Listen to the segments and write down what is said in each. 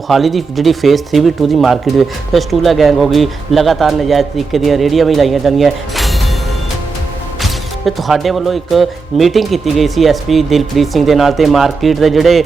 ਮੋਹਾਲੀ ਦੀ ਜਿਹੜੀ ਫੇਸ 3 ਵੀ 2 ਦੀ ਮਾਰਕੀਟ ਵਿੱਚ, ਤੇ ਸਟੂਲਾ ਗੈਂਗ ਹੋ ਗਈ, ਲਗਾਤਾਰ ਨਜਾਇਜ਼ ਤਰੀਕੇ ਦੀਆਂ ਰੇੜੀਆਂ ਵੀ ਲਾਈਆਂ ਜਾਂਦੀਆਂ। ਤੇ ਤੁਹਾਡੇ ਵੱਲੋਂ ਇੱਕ ਮੀਟਿੰਗ ਕੀਤੀ ਗਈ ਸੀ ਐਸਪੀ ਦਿਲਪ੍ਰੀਤ ਸਿੰਘ ਦੇ ਨਾਲ, ਤੇ ਮਾਰਕੀਟ ਦੇ ਜਿਹੜੇ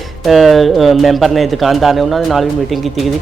ਮੈਂਬਰ ਨੇ, ਦੁਕਾਨਦਾਰ ਨੇ, ਉਹਨਾਂ ਦੇ ਨਾਲ ਵੀ ਮੀਟਿੰਗ ਕੀਤੀ ਗਈ ਸੀ।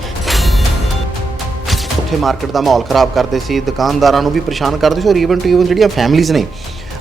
ਉੱਥੇ ਮਾਰਕੀਟ ਦਾ ਮਾਹੌਲ ਖਰਾਬ ਕਰਦੇ ਸੀ, ਦੁਕਾਨਦਾਰਾਂ ਨੂੰ ਵੀ ਪਰੇਸ਼ਾਨ ਕਰਦੇ ਸੀ, ਔਰ ਈਵਨ ਟੂ ਈਵਨ ਜਿਹੜੀਆਂ ਫੈਮਲੀਆਂ ਨੇ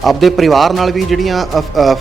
ਆਪਦੇ ਪਰਿਵਾਰ ਨਾਲ ਵੀ ਜਿਹੜੀਆਂ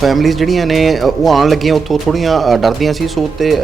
ਫੈਮਲੀਆਂ ਜਿਹੜੀਆਂ ਨੇ ਉਹ ਆਉਣ ਲੱਗੀਆਂ ਉੱਥੋਂ ਥੋੜੀਆਂ ਡਰਦੀਆਂ ਸੀ। ਸੋ ਤੇ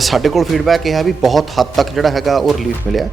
ਸਾਡੇ ਕੋਲ ਫੀਡਬੈਕ ਇਹ ਹੈ ਵੀ ਬਹੁਤ ਹੱਦ ਤੱਕ ਜਿਹੜਾ ਹੈਗਾ ਉਹ ਰਿਲੀਫ ਮਿਲਿਆ।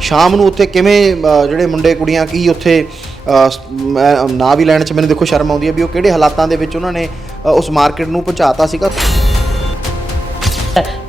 ਸ਼ਾਮ ਨੂੰ ਉੱਥੇ ਕਿਵੇਂ ਜਿਹੜੇ ਮੁੰਡੇ ਕੁੜੀਆਂ ਕੀ ਉੱਥੇ ਅ, ਮੈਂ ਨਾਂ ਵੀ ਲੈਣ 'ਚ ਮੈਨੂੰ ਦੇਖੋ ਸ਼ਰਮ ਆਉਂਦੀ ਹੈ ਵੀ ਉਹ ਕਿਹੜੇ ਹਾਲਾਤਾਂ ਦੇ ਵਿੱਚ ਉਹਨਾਂ ਨੇ ਉਸ ਮਾਰਕੀਟ ਨੂੰ ਪਹੁੰਚਾਤਾ ਸੀਗਾ।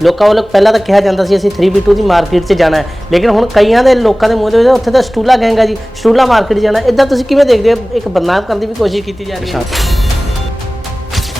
ਲੋਕਾਂ ਵੱਲੋਂ ਪਹਿਲਾਂ ਤਾਂ ਕਿਹਾ ਜਾਂਦਾ ਸੀ, ਅਸੀਂ 3B2 ਦੀ ਮਾਰਕੀਟ 'ਚ ਜਾਣਾ ਹੈ। ਲੇਕਿਨ ਹੁਣ ਕਈਆਂ ਦੇ ਲੋਕਾਂ ਦੇ ਮੂੰਹ ਦੇ ਵਿੱਚ ਉੱਥੇ ਤਾਂ ਸਟੂਲਾ ਗੈਂਗ ਆ ਜੀ। ਸਟੂਲਾ ਮਾਰਕੀਟ ਜਾਣਾ ਇਦਾਂ ਤੁਸੀਂ ਕਿਵੇਂ ਦੇਖਦੇ ਹੋ? ਇੱਕ ਬਦਨਾਮ ਕਰਨ ਦੀ ਵੀ ਕੋਸ਼ਿਸ਼ ਕੀਤੀ ਜਾ ਰਹੀ ਹੈ।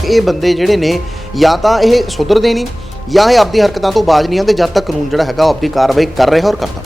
ਇਹ ਬੰਦੇ ਜਿਹੜੇ ਨੇ, ਜਾਂ ਤਾਂ ਇਹ ਸੁਧਰਦੇ ਨਹੀਂ, ਜਾਂ ਇਹ ਆਪਦੀ ਹਰਕਤਾਂ ਤੋਂ ਬਾਜ ਨਹੀਂ ਆਉਂਦੇ ਜਦ ਤੱਕ ਕਾਨੂੰਨ ਜਿਹੜਾ ਹੈਗਾ ਉਹ ਆਪਦੀ ਕਾਰਵਾਈ ਕਰ ਰਿਹਾ ਔਰ ਕਰਦਾ।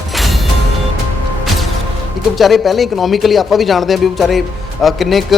ਇੱਕ ਵਿਚਾਰੇ ਪਹਿਲੇ ਇਕਨੋਮਿਕਲੀ ਆਪਾਂ ਵੀ ਜਾਣਦੇ ਹਾਂ ਵੀ ਵਿਚਾਰੇ ਕਿੰਨੇ ਕੁ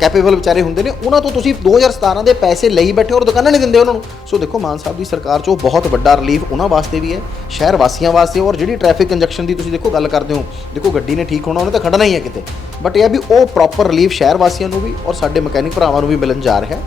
ਕੈਪੇਬਲ ਵਿਚਾਰੇ ਹੁੰਦੇ ਨੇ। ਉਹਨਾਂ ਤੋਂ ਤੁਸੀਂ 2017 ਦੇ ਪੈਸੇ ਲਈ ਬੈਠੇ ਔਰ ਦੁਕਾਨਾਂ ਨਹੀਂ ਦਿੰਦੇ ਉਹਨਾਂ ਨੂੰ। ਸੋ ਦੇਖੋ, ਮਾਨ ਸਾਹਿਬ ਦੀ ਸਰਕਾਰ 'ਚੋਂ ਬਹੁਤ ਵੱਡਾ ਰਿਲੀਫ ਉਹਨਾਂ ਵਾਸਤੇ ਵੀ ਹੈ, ਸ਼ਹਿਰ ਵਾਸੀਆਂ ਵਾਸਤੇ ਔਰ ਜਿਹੜੀ ਟ੍ਰੈਫਿਕ ਕੰਜੈਕਸ਼ਨ ਦੀ ਤੁਸੀਂ ਦੇਖੋ ਗੱਲ ਕਰਦੇ ਹੋ, ਦੇਖੋ ਗੱਡੀ ਨੇ ਠੀਕ ਹੋਣਾ, ਉਹਨੇ ਤਾਂ ਖੜਨਾ ਹੀ ਹੈ ਕਿਤੇ। ਬਟ ਇਹ ਹੈ ਵੀ ਉਹ ਪ੍ਰੋਪਰ ਰਿਲੀਫ ਸ਼ਹਿਰ ਵਾਸੀਆਂ ਨੂੰ ਵੀ ਔਰ ਸਾਡੇ ਮਕੈਨਿਕ ਭਰਾਵਾਂ ਨੂੰ ਵੀ ਮਿਲਣ ਜਾ ਰਿਹਾ। ਹੈ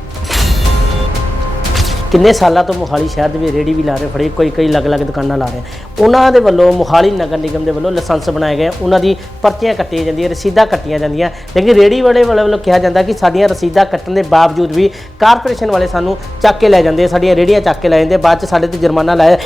ਕਿੰਨੇ ਸਾਲਾਂ ਤੋਂ ਮੋਹਾਲੀ ਸ਼ਹਿਰ ਦੇ ਵਿੱਚ ਰੇੜੀ ਵੀ ਲਾ ਰਹੇ, ਫੜੇ ਕੋਈ, ਕਈ ਅਲੱਗ-ਅਲੱਗ ਦੁਕਾਨਾਂ ਲਾ ਰਹੇ। ਉਹਨਾਂ ਦੇ ਵੱਲੋਂ ਮੋਹਾਲੀ ਨਗਰ ਨਿਗਮ ਦੇ ਵੱਲੋਂ ਲਾਇਸੈਂਸ ਬਣਾਏ ਗਏ। ਉਹਨਾਂ ਦੀ ਪਰਚੀਆਂ ਕੱਟੀਆਂ ਜਾਂਦੀਆਂ, ਰਸੀਦਾਂ ਕੱਟੀਆਂ ਜਾਂਦੀਆਂ। ਲੇਕਿਨ ਰੇੜੀ ਵਾਲੇ ਵਾਲੇ, ਵੱਲੋਂ ਕਿਹਾ ਜਾਂਦਾ ਕਿ ਸਾਡੀਆਂ ਰਸੀਦਾਂ ਕੱਟਣ ਦੇ ਬਾਵਜੂਦ ਵੀ ਕਾਰਪੋਰੇਸ਼ਨ ਵਾਲੇ ਸਾਨੂੰ ਚੱਕ ਕੇ ਲੈ ਜਾਂਦੇ ਸਾਡੀਆਂ ਰੇੜੀਆਂ ਚੱਕ ਕੇ ਲੈ ਜਾਂਦੇ ਬਾਅਦ ਚ ਸਾਡੇ ਤੇ ਜੁਰਮਾਨਾ ਲਾਇਆ।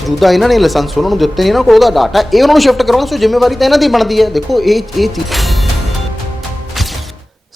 ਮੌਜੂਦਾ ਇਹਨਾਂ ਨੇ ਲਾਇਸੈਂਸ ਉਹਨਾਂ ਨੂੰ ਦਿੱਤੇ ਨਹੀਂ ਨਾ ਕੋਲ ਉਹਦਾ ਡਾਟਾ, ਇਹ ਉਹਨਾਂ ਨੂੰ ਸ਼ਿਫਟ ਕਰਾਉਣ, ਸੋ ਜ਼ਿੰਮੇਵਾਰੀ ਤਾਂ ਇਹਨਾਂ ਦੀ ਬਣਦੀ ਹੈ। ਦੇਖੋ, ਇਹ ਇਹ ਚੀਜ਼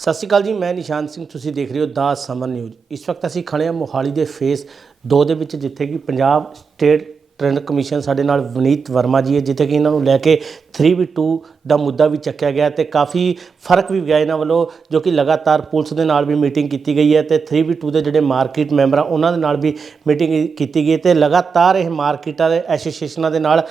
ਸਤਿ ਸ਼੍ਰੀ ਅਕਾਲ ਜੀ, ਮੈਂ ਨਿਸ਼ਾਨ ਸਿੰਘ, ਤੁਸੀਂ ਦੇਖ ਰਹੇ ਹੋ ਦਾ ਸਮਰ ਨਿਊਜ਼। ਇਸ ਵਕਤ ਅਸੀਂ ਖੜੇ ਹਾਂ ਮੋਹਾਲੀ ਦੇ ਫੇਸ 2 ਦੇ ਵਿੱਚ, ਜਿੱਥੇ ਕਿ ਪੰਜਾਬ ਸਟੇਟ ਟ੍ਰੈਂਡ ਕਮਿਸ਼ਨ ਸਾਡੇ ਨਾਲ ਵਨੀਤ ਵਰਮਾ ਜੀ ਹੈ, ਜਿੱਥੇ ਕਿ ਇਹਨਾਂ ਨੂੰ ਲੈ ਕੇ 3v2 ਦਾ ਮੁੱਦਾ ਵੀ ਚੱਕਿਆ ਗਿਆ ਤੇ ਕਾਫੀ ਫ਼ਰਕ ਵੀ ਗਿਆ ਇਹਨਾਂ ਵੱਲੋਂ ਜੋ ਕਿ ਲਗਾਤਾਰ ਪੁਲਿਸ ਦੇ ਨਾਲ ਵੀ ਮੀਟਿੰਗ ਕੀਤੀ ਗਈ ਹੈ ਤੇ 3v2 ਦੇ ਜਿਹੜੇ ਮਾਰਕੀਟ ਮੈਂਬਰ ਆ ਉਹਨਾਂ ਦੇ ਨਾਲ ਵੀ ਮੀਟਿੰਗ ਕੀਤੀ ਗਈ ਤੇ ਲਗਾਤਾਰ ਇਹ ਮਾਰਕੀਟਾਂ ਦੇ ਐਸੋਸੀਏਸ਼ਨਾਂ ਦੇ ਨਾਲ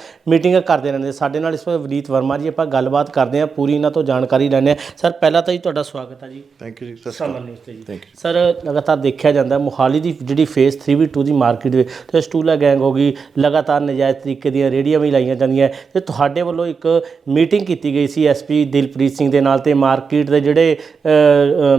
ਮੀਟਿੰਗਾਂ ਕਰਦੇ ਰਹਿੰਦੇ। ਸਾਡੇ ਨਾਲ ਇਸ ਵਕਤ ਵਨੀਤ ਵਰਮਾ ਜੀ ਆਪਾਂ ਗੱਲਬਾਤ ਕਰਦੇ ਹਾਂ ਪੂਰੀ ਇਹਨਾਂ ਤੋਂ ਜਾਣਕਾਰੀ ਲੈਂਦੇ ਹਾਂ। ਸਰ ਪਹਿਲਾਂ ਤਾਂ ਜੀ ਤੁਹਾਡਾ ਸਵਾਗਤ ਹੈ ਜੀ। ਥੈਂਕ ਯੂ ਜੀ ਸਮਰ ਨਿਊਜ਼ ਤੇ ਜੀ। Thank you. ਸਰ ਲਗਾਤਾਰ ਦੇਖਿਆ ਜਾਂਦਾ ਮੋਹਾਲੀ ਦੀ ਜਿਹੜੀ ਫੇਸ 3v2 ਦੀ ਮਾਰਕੀਟ ਵਿੱਚ ਤੇ ਸਟੂਲਾ ਗੈਂਗ ਹੋ ਗਈ ਲਗਾਤਾਰ ਨਜਾਇਜ਼ ਤਰੀਕੇ ਦੀਆਂ ਰੇੜੀਆਂ ਵੀ ਲਾਈਆਂ ਜਾਂਦੀਆਂ ਤੇ ਤੁਹਾਡੇ ਵੱਲੋਂ ਇੱਕ ਮੀਟਿੰਗ ਕੀਤੀ ਗਈ ਸੀ ਐਸਪੀ ਦਿਲਪ੍ਰੀਤ ਸਿੰਘ ਦੇ ਨਾਲ ਤੇ ਮਾਰਕੀਟ ਦੇ ਜਿਹੜੇ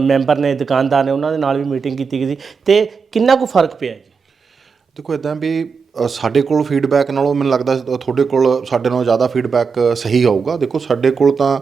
ਮੈਂਬਰ ਨੇ, ਦੁਕਾਨਦਾਰ ਨੇ, ਉਹਨਾਂ ਦੇ ਨਾਲ ਵੀ ਮੀਟਿੰਗ ਕੀਤੀ ਗਈ ਸੀ। ਤੇ ਕਿੰਨਾ ਕੁ ਫ਼ਰਕ ਪਿਆ ਜੀ? ਦੇਖੋ ਇਦਾਂ ਵੀ ਸਾਡੇ ਕੋਲ ਫੀਡਬੈਕ ਨਾਲੋਂ ਮੈਨੂੰ ਲੱਗਦਾ ਤੁਹਾਡੇ ਕੋਲ ਸਾਡੇ ਨਾਲੋਂ ਜ਼ਿਆਦਾ ਫੀਡਬੈਕ ਸਹੀ ਆਊਗਾ। ਦੇਖੋ, ਸਾਡੇ ਕੋਲ ਤਾਂ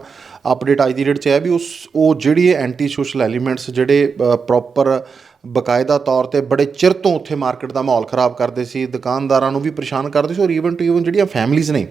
ਅਪਡੇਟ ਅੱਜ ਦੀ ਡੇਟ 'ਚ ਹੈ ਵੀ ਉਸ, ਉਹ ਜਿਹੜੀ ਐਂਟੀ ਸੋਸ਼ਲ ਐਲੀਮੈਂਟਸ ਜਿਹੜੇ ਪ੍ਰੋਪਰ ਬਕਾਇਦਾ ਤੌਰ ਤੇ ਬੜੇ ਚਿਰ ਤੋਂ ਉੱਥੇ ਮਾਰਕੀਟ ਦਾ ਮਾਹੌਲ ਖਰਾਬ ਕਰਦੇ ਸੀ, ਦੁਕਾਨਦਾਰਾਂ ਨੂੰ ਵੀ ਪਰੇਸ਼ਾਨ ਕਰਦੇ ਸੀ ਔਰ ਈਵਨ ਟੂ ਈਵਨ ਜਿਹੜੀਆਂ ਫੈਮਲੀਆਂ ਨੇ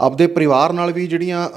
ਆਪਦੇ ਪਰਿਵਾਰ ਨਾਲ ਵੀ ਜਿਹੜੀਆਂ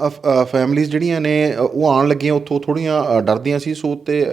ਫੈਮਲੀਆਂ ਜਿਹੜੀਆਂ ਨੇ ਉਹ ਆਉਣ ਲੱਗੀਆਂ ਉੱਥੋਂ ਥੋੜੀਆਂ ਡਰਦੀਆਂ ਸੀ। ਸੋ ਤੇ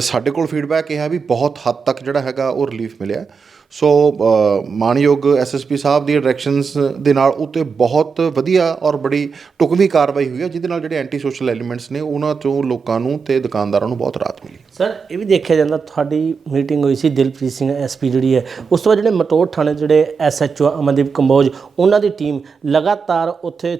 ਸਾਡੇ ਕੋਲ ਫੀਡਬੈਕ ਇਹ ਹੈ ਵੀ ਬਹੁਤ ਹੱਦ ਤੱਕ ਜਿਹੜਾ ਹੈਗਾ ਉਹ ਰਿਲੀਫ ਮਿਲਿਆ। ਸੋ ਅ, ਮਾਣਯੋਗ ਐਸਐਸਪੀ ਸਾਹਿਬ ਦੀ ਡਾਇਰੈਕਸ਼ਨਸ ਦੇ ਨਾਲ ਉੱਤੇ ਬਹੁਤ ਵਧੀਆ ਔਰ ਬੜੀ ਟੁਕਵੀਂ ਕਾਰਵਾਈ ਹੋਈ ਹੈ ਜਿਹਦੇ ਨਾਲ ਜਿਹੜੇ ਐਂਟੀ ਸੋਸ਼ਲ ਐਲੀਮੈਂਟਸ ਨੇ ਉਹਨਾਂ ਤੋਂ ਲੋਕਾਂ ਨੂੰ ਤੇ ਦੁਕਾਨਦਾਰਾਂ ਨੂੰ ਬਹੁਤ ਰਾਹਤ ਮਿਲੀ। ਸਰ ਇਹ ਵੀ ਦੇਖਿਆ ਜਾਂਦਾ ਤੁਹਾਡੀ ਮੀਟਿੰਗ ਹੋਈ ਸੀ ਦਿਲਪ੍ਰੀਤ ਸਿੰਘ ਐਸਪੀ ਜਿਹੜੀ ਹੈ। ਉਸ ਤੋਂ ਬਾਅਦ ਜਿਹੜੇ ਮਟੋੜ ਥਾਣੇ ਦੇ ਜਿਹੜੇ ਐਸਐਚਓ ਅਮਨਦੀਪ ਕੰਬੋਜ ਉਹਨਾਂ ਦੀ ਟੀਮ ਲਗਾਤਾਰ ਉੱਥੇ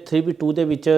3v2 ਦੇ ਵਿੱਚ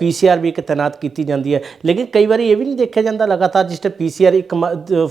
ਪੀਸੀਆਰ ਵੀ ਇੱਕ ਤੈਨਾਤ ਕੀਤੀ ਜਾਂਦੀ ਹੈ। ਲੇਕਿਨ ਕਈ ਵਾਰੀ ਇਹ ਵੀ ਨਹੀਂ ਦੇਖਿਆ ਜਾਂਦਾ ਲਗਾਤਾਰ ਜਿਸ ਤੇ ਪੀਸੀਆਰ ਇੱਕ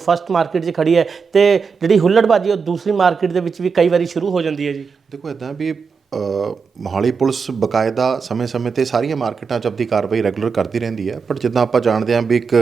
ਫਸਟ ਮਾਰਕੀਟ 'ਚ ਖੜੀ ਹੈ ਤੇ ਜਿਹੜੀ ਹੁੱਲੜਬਾਜੀ ਉਹ ਦੂਸਰੀ ਮਾਰਕੀਟ ਦੇ ਵਿੱਚ ਵੀ ਕਈ ਵਾਰੀ ਸ਼ੁਰੂ ਹੋ ਜਾਂਦੀ ਹੈ ਜੀ। ਦੇਖੋ ਇਦਾਂ ਵੀ ਮੋਹਾਲੀ ਪੁਲਿਸ ਬਕਾਇਦਾ ਸਮੇਂ-ਸਮੇਂ ਤੇ ਸਾਰੀਆਂ ਮਾਰਕੀਟਾਂ 'ਚ ਆਪਦੀ ਕਾਰਵਾਈ ਰੈਗੂਲਰ ਕਰਦੀ ਰਹਿੰਦੀ ਹੈ। ਪਰ ਜਿੱਦਾਂ ਆਪਾਂ ਜਾਣਦੇ ਹਾਂ ਵੀ ਇੱਕ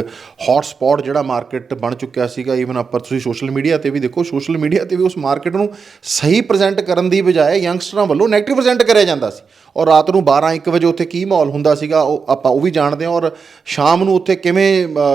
ਹੌਟ ਸਪੌਟ ਜਿਹੜਾ ਮਾਰਕੀਟ ਬਣ ਚੁੱਕਿਆ ਸੀਗਾ ਈਵਨ ਆਪਾਂ ਤੁਸੀਂ ਸੋਸ਼ਲ ਮੀਡੀਆ ਤੇ ਵੀ ਦੇਖੋ ਸੋਸ਼ਲ ਮੀਡੀਆ ਤੇ ਵੀ ਉਸ ਮਾਰਕੀਟ ਨੂੰ ਸਹੀ ਪ੍ਰੈਜ਼ੈਂਟ ਕਰਨ ਦੀ ਬਜਾਏ ਯੰਗਸਟਰਾਂ ਵੱਲੋਂ ਨੈਗੇਟਿਵ ਪ੍ਰੈਜ਼ੈਂਟ ਕਰਿਆ ਜਾਂਦਾ ਸੀ। ਔਰ ਰਾਤ ਨੂੰ 12-1 ਵਜੇ ਉੱਥੇ ਕੀ ਮਾਹੌਲ ਹੁੰਦਾ ਸੀਗਾ ਉਹ ਆਪਾਂ ਉਹ ਵੀ ਜਾਣਦੇ ਹਾਂ। ਔਰ ਸ਼ਾਮ ਨੂੰ ਉੱਥੇ ਕਿਵੇਂ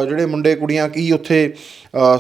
ਜਿਹੜੇ ਮੁੰਡੇ ਕੁੜੀਆਂ ਕੀ ਉੱਥੇ ਅ,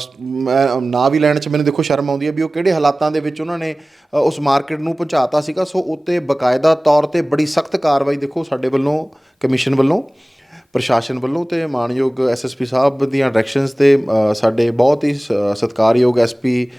ਨਾਂ ਵੀ ਲੈਣ 'ਚ ਮੈਨੂੰ ਦੇਖੋ ਸ਼ਰਮ ਆਉਂਦੀ ਹੈ ਵੀ ਉਹ ਕਿਹੜੇ ਹਾਲਾਤਾਂ ਦੇ ਵਿੱਚ ਉਹਨਾਂ ਨੇ ਉਸ ਮਾਰਕੀਟ ਨੂੰ ਪਹੁੰਚਾਤਾ ਸੀਗਾ। ਸੋ ਉੱਤੇ ਬਕਾਇਦਾ ਤੌਰ ਤੇ ਬੜੀ ਸਖਤ ਕਾਰਵਾਈ ਦੇਖੋ ਸਾਡੇ ਵੱਲੋਂ ਕਮਿਸ਼ਨ ਵੱਲੋਂ। ਪ੍ਰਸ਼ਾਸਨ ਵੱਲੋਂ ਤੇ ਮਾਨਯੋਗ ਐਸਐਸਪੀ ਸਾਹਿਬ ਦੀਆਂ ਡਾਇਰੈਕਸ਼ਨਸ ਤੇ ਸਾਡੇ ਬਹੁਤ ਹੀ ਸ- ਸਤਿਕਾਰਯੋਗ ਐਸਪੀ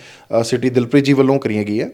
ਸਿਟੀ ਦਿਲਪ੍ਰੀਤ ਜੀ ਵੱਲੋਂ ਕਰੀਆਂ ਗਈ ਹੈ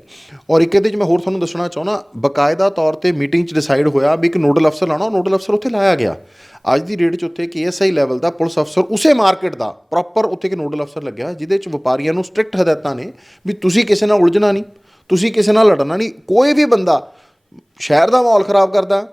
ਔਰ ਇੱਕ ਇਹਦੇ 'ਚ ਮੈਂ ਹੋਰ ਤੁਹਾਨੂੰ ਦੱਸਣਾ ਚਾਹੁੰਦਾ, ਬਕਾਇਦਾ ਤੌਰ ਤੇ ਮੀਟਿੰਗ 'ਚ ਡਿਸਾਈਡ ਹੋਇਆ ਵੀ ਇੱਕ ਨੋਡਲ ਅਫਸਰ ਲਾਣਾ ਨੋਡਲ ਅਫਸਰ ਉੱਥੇ ਲਾਇਆ ਗਿਆ। ਅੱਜ ਦੀ ਡੇਟ 'ਚ ਉੱਥੇ ਇੱਕ ਏਐਸਆਈ ਲੈਵਲ ਦਾ ਪੁਲਿਸ ਅਫਸਰ ਉਸੇ ਮਾਰਕੀਟ ਦਾ ਪ੍ਰੋਪਰ ਉੱਥੇ ਇੱਕ ਨੋਡਲ ਅਫਸਰ ਲੱਗਿਆ, ਜਿਹਦੇ 'ਚ ਵਪਾਰੀਆਂ ਨੂੰ ਸਟ੍ਰਿਕਟ ਹਦਾਇਤਾਂ ਨੇ ਵੀ ਤੁਸੀਂ ਕਿਸੇ ਨਾਲ ਉਲਝਣਾ ਨਹੀਂ, ਤੁਸੀਂ ਕਿਸੇ ਨਾਲ ਲੜਨਾ ਨਹੀਂ, ਕੋਈ ਵੀ ਬੰਦਾ ਸ਼ਹਿਰ ਦਾ ਮਾਹੌਲ ਖਰਾਬ ਕਰਦਾ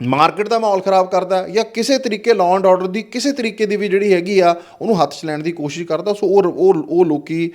ਮਾਰਕੀਟ ਦਾ ਮਾਹੌਲ ਖਰਾਬ ਕਰਦਾ ਜਾਂ ਕਿਸੇ ਤਰੀਕੇ ਲਾਅ ਐਂਡ ਆਰਡਰ ਦੀ ਕਿਸੇ ਤਰੀਕੇ ਦੀ ਵੀ ਜਿਹੜੀ ਹੈਗੀ ਆ ਉਹਨੂੰ ਹੱਥ 'ਚ ਲੈਣ ਦੀ ਕੋਸ਼ਿਸ਼ ਕਰਦਾ। ਸੋ ਉਹ ਉਹ ਉਹ ਲੋਕੀ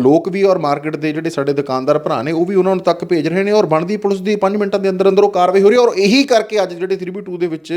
ਲੋਕ ਵੀ ਔਰ ਮਾਰਕੀਟ ਦੇ ਜਿਹੜੇ ਸਾਡੇ ਦੁਕਾਨਦਾਰ ਭਰਾ ਨੇ ਉਹ ਵੀ ਉਹਨਾਂ ਨੂੰ ਤੱਕ ਭੇਜ ਰਹੇ ਨੇ ਔਰ ਬਣਦੀ ਪੁਲਿਸ ਦੀ 5 ਮਿੰਟਾਂ ਦੇ ਅੰਦਰ ਅੰਦਰ ਉਹ ਕਾਰਵਾਈ ਹੋ ਰਹੀ ਔਰ ਇਹੀ ਕਰਕੇ ਅੱਜ ਜਿਹੜੇ 3B2 ਦੇ ਵਿੱਚ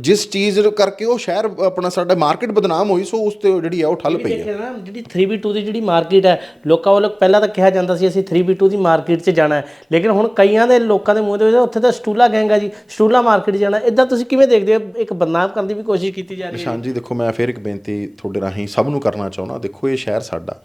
ਜਿਸ ਚੀਜ਼ ਕਰਕੇ ਉਹ ਸ਼ਹਿਰ ਆਪਣਾ ਸਾਡਾ ਮਾਰਕੀਟ ਬਦਨਾਮ ਹੋਈ ਸੋ ਉਸ ਤੇ ਜਿਹੜੀ ਆ ਉਹ ਠੱਲ ਪਈ ਹੈ। ਜਿਹੜੀ 3B2 ਦੀ ਜਿਹੜੀ ਮਾਰਕੀਟ ਹੈ ਲੋਕਾਂ ਵੱਲੋਂ ਪਹਿਲਾਂ ਤਾਂ ਕਿਹਾ ਜਾਂਦਾ ਸੀ ਅਸੀਂ 3B2 ਦੀ ਮਾਰਕੀਟ 'ਚ ਜਾਣਾ ਹੈ। ਲੇਕਿਨ ਹੁਣ ਕਈਆਂ ਦੇ ਲੋਕਾਂ ਦੇ ਮੂੰਹ ਦੇ ਵਿੱਚ ਉੱਥੇ ਤਾਂ ਸਟੂਲਾ ਗੈਂਗ ਆ ਜੀ ਸਟੂਲਾ ਮਾਰਕੀਟ ਜਾਣਾ ਇਦਾਂ ਤੁਸੀਂ ਕਿਵੇਂ ਦੇਖਦੇ ਹੋ? ਇੱਕ ਬਦਨਾਮ ਕਰਨ ਦੀ ਵੀ ਕੋਸ਼ਿਸ਼ ਕੀਤੀ ਜਾ ਰਹੀ ਹੈ। ਨਿਸ਼ਾਨ ਜੀ, ਦੇਖੋ, ਮੈਂ ਫਿਰ ਇੱਕ ਬੇਨਤੀ ਤੁਹਾਡੇ ਰਾਹੀਂ ਸਭ ਨੂੰ ਕਰਨਾ ਚਾਹੁੰਦਾ। ਦੇਖੋ, ਇਹ ਸ਼ਹਿਰ ਸਾਡਾ,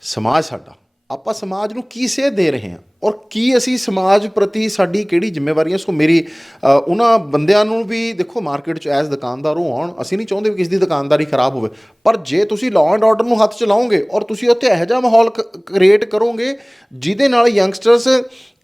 ਸਮਾਜ ਸਾਡਾ। ਆਪਾਂ ਸਮਾਜ ਨੂੰ ਕੀ ਸੇਧ ਦੇ ਰਹੇ ਹਾਂ? ਔਰ ਕੀ ਅਸੀਂ ਸਮਾਜ ਪ੍ਰਤੀ ਸਾਡੀ ਕਿਹੜੀ ਜ਼ਿੰਮੇਵਾਰੀ ਹੈ? ਸੋ ਮੇਰੀ ਉਹਨਾਂ ਬੰਦਿਆਂ ਨੂੰ ਵੀ ਦੇਖੋ ਮਾਰਕੀਟ 'ਚ ਐਜ਼ ਦੁਕਾਨਦਾਰ ਉਹ ਆਉਣ, ਅਸੀਂ ਨਹੀਂ ਚਾਹੁੰਦੇ ਵੀ ਕਿਸੇ ਦੀ ਦੁਕਾਨਦਾਰੀ ਖਰਾਬ ਹੋਵੇ। ਪਰ ਜੇ ਤੁਸੀਂ ਲਾਅ ਐਂਡ ਆਰਡਰ ਨੂੰ ਹੱਥ 'ਚ ਲਾਓਗੇ ਔਰ ਤੁਸੀਂ ਉੱਥੇ ਇਹੋ ਜਿਹਾ ਮਾਹੌਲ ਕ੍ਰੀਏਟ ਕਰੋਗੇ ਜਿਹਦੇ ਨਾਲ ਯੰਗਸਟਰਸ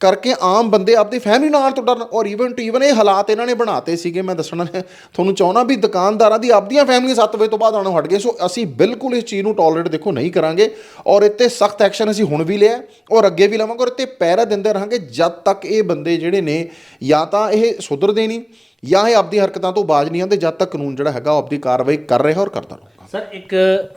ਕਰਕੇ ਆਮ ਬੰਦੇ ਆਪਣੀ ਫੈਮਿਲੀ ਨਾਲ ਤੋਂ ਡਰਨ, ਔਰ ਈਵਨ ਟੂ ਈਵਨ ਇਹ ਹਾਲਾਤ ਇਹਨਾਂ ਨੇ ਬਣਾਤੇ ਸੀਗੇ, ਮੈਂ ਦੱਸਣਾ ਤੁਹਾਨੂੰ ਚਾਹੁੰਦਾ ਵੀ ਦੁਕਾਨਦਾਰਾਂ ਦੀ ਆਪਦੀਆਂ ਫੈਮਿਲੀ 7 ਵਜੇ ਤੋਂ ਬਾਅਦ ਆਉਣੋਂ ਹਟ ਗਏ। ਸੋ ਅਸੀਂ ਬਿਲਕੁਲ ਇਸ ਚੀਜ਼ ਨੂੰ ਟੋਲਰੇਟ ਦੇਖੋ ਨਹੀਂ ਕਰਾਂਗੇ, ਔਰ ਇੱਥੇ ਸਖਤ ਐਕਸ਼ਨ ਅਸੀਂ ਹੁਣ ਵੀ ਲਿਆ ਔਰ ਅੱਗੇ ਵੀ ਲਵਾਂਗੇ, ਔਰ ਇੱਥੇ ਪਹਿਰਾ ਦਿੰਦੇ ਰਹਾਂਗੇ ਜਦ ਤੱਕ ਇਹ ਬੰਦੇ ਜਿਹੜੇ ਨੇ ਜਾਂ ਤਾਂ ਇਹ ਸੁਧਰਦੇ ਨਹੀਂ ਜਾਂ ਇਹ ਆਪਦੀ ਹਰਕਤਾਂ ਤੋਂ ਬਾਜ ਨਹੀਂ ਆਉਂਦੇ, ਜਦ ਤੱਕ ਕਾਨੂੰਨ ਜਿਹੜਾ ਹੈਗਾ ਉਹ ਆਪਦੀ ਕਾਰਵਾਈ ਕਰ ਰਿਹਾ ਔਰ ਕਰਦਾ ਰਹੂਗਾ। ਸਰ, ਇੱਕ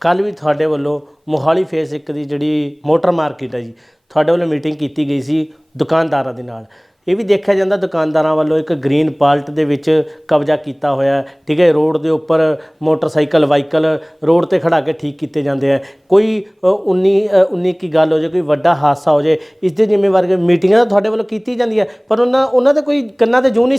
ਕੱਲ ਵੀ ਤੁਹਾਡੇ ਵੱਲੋਂ ਮੋਹਾਲੀ ਫੇਸ ਇੱਕ ਦੀ ਜਿਹੜੀ ਮੋਟਰ ਮਾਰਕੀਟ ਹੈ ਜੀ, ਤੁਹਾਡੇ ਵੱਲੋਂ ਮੀਟਿੰਗ ਕੀਤੀ ਗਈ ਸੀ ਦੁਕਾਨਦਾਰਾਂ ਦੇ ਨਾਲ। ਇਹ ਵੀ ਦੇਖਿਆ ਜਾਂਦਾ ਦੁਕਾਨਦਾਰਾਂ ਵੱਲੋਂ ਇੱਕ ਗ੍ਰੀਨ ਪਾਲਟ ਦੇ ਵਿੱਚ ਕਬਜ਼ਾ ਕੀਤਾ ਹੋਇਆ ਠੀਕ ਹੈ ਰੋਡ ਦੇ ਉੱਪਰ ਮੋਟਰਸਾਈਕਲ ਵਾਹੀਕਲ ਰੋਡ ਤੇ ਖੜਾ ਕੇ ਠੀਕ ਕੀਤੇ ਜਾਂਦੇ ਆ। ਕੋਈ ਅ, 19 19 ਕੀ ਗੱਲ ਹੋ ਜਾਏ ਕੋਈ ਵੱਡਾ ਹਾਦਸਾ ਹੋ ਜਾਏ ਇਸ ਦੀ ਜ਼ਿੰਮੇਵਾਰੀ ਮੀਟਿੰਗਾਂ ਤਾਂ ਤੁਹਾਡੇ ਵੱਲੋਂ ਕੀਤੀ ਜਾਂਦੀ ਹੈ ਪਰ ਉਹਨਾਂ ਉਹਨਾਂ ਦੇ ਕੋਈ ਕੰਨਾਂ ਤੇ ਜੂ ਨਹੀਂ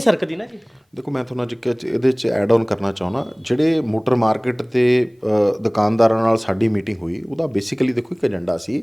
ਸਰਕਦੀ ਨਾ ਜੀ? ਦੇਖੋ ਮੈਂ ਤੁਹਾਨੂੰ ਅੱਜ ਇਹਦੇ 'ਚ ਐਡ ਆਨ ਕਰਨਾ ਚਾਹੁੰਦਾ। ਜਿਹੜੇ ਮੋਟਰ ਮਾਰਕੀਟ ਤੇ ਦੁਕਾਨਦਾਰਾਂ ਨਾਲ ਸਾਡੀ ਮੀਟਿੰਗ ਹੋਈ ਉਹਦਾ ਬੇਸਿਕਲੀ ਦੇਖੋ ਇੱਕ ਏਜੰਡਾ ਸੀ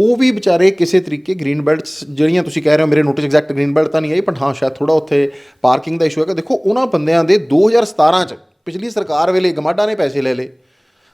ਉਹ ਵੀ ਵਿਚਾਰੇ ਕਿਸੇ ਤਰੀਕੇ ਗ੍ਰੀਨ ਬੈਲਟਸ ਜਿਹੜੀਆਂ ਤੁਸੀਂ ਕਹਿ ਰਹੇ ਹੋ, ਮੇਰੇ ਨੋਟਿਸ ਐਗਜ਼ੈਕਟ ਗ੍ਰੀਨ ਬੈਲਟ ਤਾਂ ਨਹੀਂ ਆਈ ਪਰ ਹਾਂ, ਸ਼ਾਇਦ ਥੋੜਾ ਉੱਥੇ ਪਾਰਕਿੰਗ ਦਾ ਇਸ਼ੂ ਹੈਗਾ। ਦੇਖੋ, ਉਹਨਾਂ ਬੰਦਿਆਂ ਦੇ 2017 ਚ ਪਿਛਲੀ ਸਰਕਾਰ ਵੇਲੇ ਗਮਾਡਾ ਨੇ ਪੈਸੇ ਲੈ ਲਏ।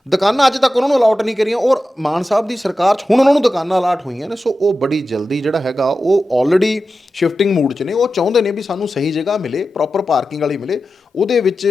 ਦੁਕਾਨਾਂ ਅੱਜ ਤੱਕ ਉਹਨਾਂ ਨੂੰ ਅਲਾਟ ਨਹੀਂ ਕਰੀਆਂ ਔਰ ਮਾਨ ਸਾਹਿਬ ਦੀ ਸਰਕਾਰ 'ਚ ਹੁਣ ਉਹਨਾਂ ਨੂੰ ਦੁਕਾਨਾਂ ਅਲਾਟ ਹੋਈਆਂ ਨੇ, ਸੋ ਉਹ ਬੜੀ ਜਲਦੀ ਜਿਹੜਾ ਹੈਗਾ, ਉਹ ਆਲਰੇਡੀ ਸ਼ਿਫਟਿੰਗ ਮੂਡ 'ਚ ਨੇ। ਉਹ ਚਾਹੁੰਦੇ ਨੇ ਵੀ ਸਾਨੂੰ ਸਹੀ ਜਗ੍ਹਾ ਮਿਲੇ ਪ੍ਰੋਪਰ ਪਾਰਕਿੰਗ ਵਾਲੀ ਮਿਲੇ। ਉਹਦੇ ਵਿੱਚ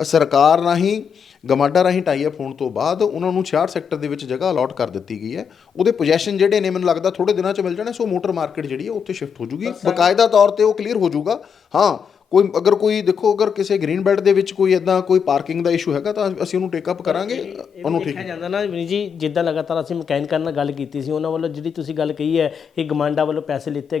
ਸਰਕਾਰ ਰਾਹੀਂ ਗਮਾਡਾ ਰਾਹੀਂ ਟਾਈ ਅਪ ਹੋਣ ਤੋਂ ਬਾਅਦ ਉਹਨਾਂ ਨੂੰ 66 ਸੈਕਟਰ ਦੇ ਵਿੱਚ ਜਗ੍ਹਾ ਅਲਾਟ ਕਰ ਦਿੱਤੀ ਗਈ ਹੈ। ਉਹਦੇ ਪੋਜੈਸ਼ਨ ਜਿਹੜੇ ਨੇ ਮੈਨੂੰ ਲੱਗਦਾ ਥੋੜੇ ਦਿਨਾਂ 'ਚ ਮਿਲ ਜਾਣੇ ਸੋ ਮੋਟਰ ਮਾਰਕੀਟ ਜਿਹੜੀ ਹੈ ਉੱਥੇ ਸ਼ਿਫਟ ਹੋ ਜੂਗੀ। ਬਕਾਇਦਾ ਤੌਰ ਤੇ ਉਹ ਕਲੀਅਰ ਹੋ ਜਾਊਗਾ ਹਾਂ ਕੋਈ ਅਗਰ ਕੋਈ ਦੇਖੋ ਅਗਰ ਕਿਸੇ ਗ੍ਰੀਨ ਬੈਲਟ ਦੇ ਵਿੱਚ ਕੋਈ ਇਦਾਂ ਕੋਈ ਪਾਰਕਿੰਗ ਦਾ ਇਸ਼ੂ ਹੈਗਾ ਤਾਂ ਅਸੀਂ ਉਹਨੂੰ ਟੇਕ ਅਪ ਕਰਾਂਗੇ ਉਹਨੂੰ ਠੀਕ ਜਾਂਦਾ ਨਾ ਵਿਨੀ ਜੀ ਜਿੱਦਾਂ ਲਗਾਤਾਰ ਅਸੀਂ ਮਕੈਨਿਕਾਂ ਨਾਲ ਗੱਲ ਕੀਤੀ ਸੀ ਉਹਨਾਂ ਵੱਲੋਂ ਜਿਹੜੀ ਤੁਸੀਂ ਗੱਲ ਕਹੀ ਹੈ ਕਿ ਗਮਾਂਡਾ ਵੱਲੋਂ ਪੈਸੇ ਲਿੱਤੇ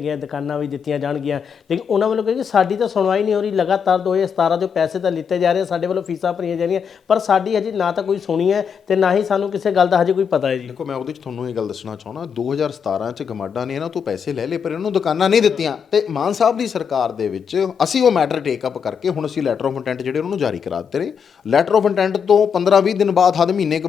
ਗਏ ਦੁਕਾਨਾਂ ਵੀ ਦਿੱਤੀਆਂ ਜਾਣਗੀਆਂ ਲੇਕਿਨ ਉਹਨਾਂ ਵੱਲੋਂ ਕਹਿੰਦੇ ਸਾਡੀ ਤਾਂ ਸੁਣਵਾਈ ਨਹੀਂ ਹੋ ਰਹੀ ਲਗਾਤਾਰ 2017 ਦੇ ਪੈਸੇ ਤਾਂ ਲਿੱਤੇ ਜਾ ਰਹੇ ਆ, ਸਾਡੇ ਵੱਲੋਂ ਫੀਸਾਂ ਭਰੀਆਂ ਜਾ ਰਹੀਆਂ ਪਰ ਸਾਡੀ ਹਜੇ ਨਾ ਤਾਂ ਕੋਈ ਸੁਣੀ ਹੈ ਤੇ ਨਾ ਹੀ ਸਾਨੂੰ ਕਿਸੇ ਗੱਲ ਦਾ ਹਜੇ ਕੋਈ ਪਤਾ ਹੈ ਜੀ। ਦੇਖੋ ਮੈਂ ਉਹਦੇ ਚ ਤੁਹਾਨੂੰ ਇਹ ਗੱਲ ਦੱਸਣਾ ਚਾਹੁੰਦਾ 2017 ਚ ਗਮਾਡਾ ਨੇ ਇਹਨਾਂ ਤੋਂ ਪੈਸੇ ਲੈ ਲਏ ਪਰ ਇਹਨਾਂ ਨੂੰ ਦੁਕਾਨਾਂ ਨਹੀਂ ਦਿੱਤੀਆਂ ਤੇ ਮਾਨ ਸਾਹਿਬ ਦੀ ਸਰਕਾਰ ਦੇ ਵਿੱਚ ਅਸੀਂ ਉਹ ਮੈਟਰ ਟੇਕ ਅਪ ਕਰਕੇ ਹੁਣ ਅਸੀਂ ਲੈਟਰ ਆਫ ਇੰਟੈਂਟ ਜਿਹੜੇ ਉਹਨਾਂ ਨੂੰ ਜਾਰੀ ਕਰਾ ਦਿੱਤੇ ਨੇ। ਲੈਟਰ ਆਫ ਇੰਟੈਂਟ ਤੋਂ 15-20 ਦਿਨ ਬਾਅਦ ਹਦ ਮਹੀਨੇ ਕੁ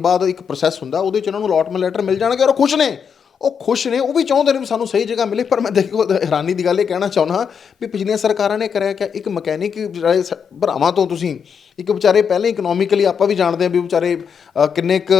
ਬਾਅਦ ਇੱਕ ਪ੍ਰੋਸੈਸ ਹੁੰਦਾ, ਉਹਦੇ ਚ ਇਹਨਾਂ ਨੂੰ ਅਲਾਟਮੈਂਟ ਲੈਟਰ ਮਿਲ ਜਾਣਗੇ ਔਰ ਖੁਸ਼ ਨੇ। ਉਹ ਖੁਸ਼ ਨੇ, ਉਹ ਵੀ ਚਾਹੁੰਦੇ ਨੇ ਵੀ ਸਾਨੂੰ ਸਹੀ ਜਗ੍ਹਾ ਮਿਲੇ, ਪਰ ਮੈਂ ਦੇਖੋ, ਹੈਰਾਨੀ ਦੀ ਗੱਲ ਇਹ ਕਹਿਣਾ ਚਾਹੁੰਦਾ ਵੀ ਪਿਛਲੀਆਂ ਸਰਕਾਰਾਂ ਨੇ ਕਰਿਆ ਕਿ ਇੱਕ ਮਕੈਨਿਕ ਸ- ਭਰਾਵਾਂ ਤੋਂ ਤੁਸੀਂ, ਇੱਕ ਵਿਚਾਰੇ ਪਹਿਲੇ ਇਕਨੋਮਿਕਲੀ ਆਪਾਂ ਵੀ ਜਾਣਦੇ ਹਾਂ ਵੀ ਵਿਚਾਰੇ ਕਿੰਨੇ ਕੁ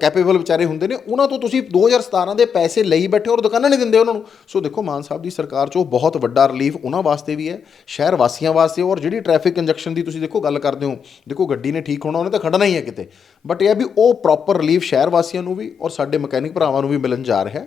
ਕੈਪੇਬਲ ਵਿਚਾਰੇ ਹੁੰਦੇ ਨੇ। ਉਹਨਾਂ ਤੋਂ ਤੁਸੀਂ 2017 ਦੇ ਪੈਸੇ ਲਈ ਬੈਠੇ ਔਰ ਦੁਕਾਨਾਂ ਨਹੀਂ ਦਿੰਦੇ ਉਹਨਾਂ ਨੂੰ। ਸੋ ਦੇਖੋ, ਮਾਨ ਸਾਹਿਬ ਦੀ ਸਰਕਾਰ 'ਚ ਉਹ ਬਹੁਤ ਵੱਡਾ ਰਿਲੀਫ ਉਹਨਾਂ ਵਾਸਤੇ ਵੀ ਹੈ, ਸ਼ਹਿਰ ਵਾਸੀਆਂ ਵਾਸਤੇ। ਔਰ ਜਿਹੜੀ ਟ੍ਰੈਫਿਕ ਕੰਜਕਸ਼ਨ ਦੀ ਤੁਸੀਂ ਦੇਖੋ, ਗੱਲ ਕਰਦੇ ਹੋ, ਦੇਖੋ ਗੱਡੀ ਨੇ ਠੀਕ ਹੋਣਾ, ਉਹਨੇ ਤਾਂ ਖੜਨਾ ਹੀ ਹੈ ਕਿਤੇ। ਬਟ ਇਹ ਹੈ ਵੀ ਉਹ ਪ੍ਰੋਪਰ ਰਿਲੀਫ ਸ਼ਹਿਰ ਵਾਸੀਆਂ ਨੂੰ ਵੀ ਔਰ ਸਾਡੇ ਮਕੈਨਿਕ ਭਰਾਵਾਂ ਨੂੰ ਵੀ ਮਿਲਣ ਜਾ ਰਿਹਾ ਹੈ।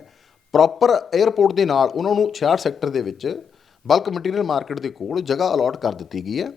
ਪ੍ਰੋਪਰ 에ਅਰਪੋਰਟ ਦੇ ਨਾਲ ਉਹਨਾਂ ਨੂੰ 66 ਸੈਕਟਰ ਦੇ ਵਿੱਚ ਬਲਕ ਮਟੀਰੀਅਲ ਮਾਰਕੀਟ ਦੇ ਕੋਲ ਜਗ੍ਹਾ ਅਲਾਟ ਕਰ ਦਿੱਤੀ ਗਈ ਹੈ।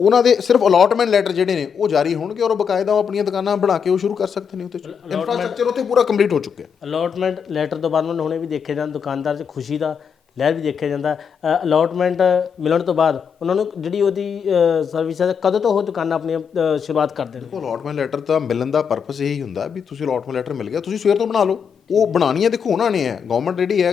ਉਹਨਾਂ ਦੇ ਸਿਰਫ ਅਲਾਟਮੈਂਟ ਲੈਟਰ ਜਿਹੜੇ ਨੇ ਉਹ ਜਾਰੀ ਹੋਣਗੇ ਔਰ ਬਕਾਇਦਾ ਉਹ ਆਪਣੀਆਂ ਦੁਕਾਨਾਂ ਬਣਾ ਕੇ ਉਹ ਸ਼ੁਰੂ ਕਰ ਸਕਦੇ ਨੇ ਉੱਤੇ ਇਨਫਰਾਸਟ੍ਰਕਚਰ ਉੱਥੇ ਪੂਰਾ ਕੰਪਲੀਟ ਹੋ ਚੁੱਕਿਆ। ਅਲਾਟਮੈਂਟ ਲੈਟਰ ਤੋਂ ਬਾਅਦ ਹੁਣੇ ਵੀ ਦੇਖਿਆ ਜਾਂਦਾ ਦੁਕਾਨਦਾਰ 'ਚ ਖੁਸ਼ੀ ਦਾ ਲਹਿਰ ਵੀ ਦੇਖਿਆ ਜਾਂਦਾ। ਅਲਾਟਮੈਂਟ ਮਿਲਣ ਤੋਂ ਬਾਅਦ ਉਹਨਾਂ ਨੂੰ ਜਿਹੜੀ ਉਹਦੀ ਸਰਵਿਸ ਹੈ ਕਦੋਂ ਤੋਂ ਉਹ ਦੁਕਾਨਾਂ ਆਪਣੀਆਂ ਸ਼ੁਰੂਆਤ ਕਰਦੇ ਨੇ ਦੇਖੋ ਅਲਾਟਮੈਂਟ ਲੈਟਰ ਤਾਂ ਮਿਲਣ ਦਾ ਪਰਪਸ ਇਹੀ ਹੁੰਦਾ ਵੀ ਤੁਸੀਂ ਅਲਾਟਮੈਂਟ ਲੈਟਰ ਮਿਲ ਗਿਆ ਤੁਸੀਂ ਸਵੇਰ ਤੋਂ ਬਣਾ ਲਓ। ਉਹ ਬਣਾਉਣੀ ਹੈ ਦੇਖੋ ਉਹਨਾਂ ਨੇ ਹੈ। ਗਵਰਨਮੈਂਟ ਜਿਹੜੀ ਹੈ